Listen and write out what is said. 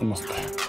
思った。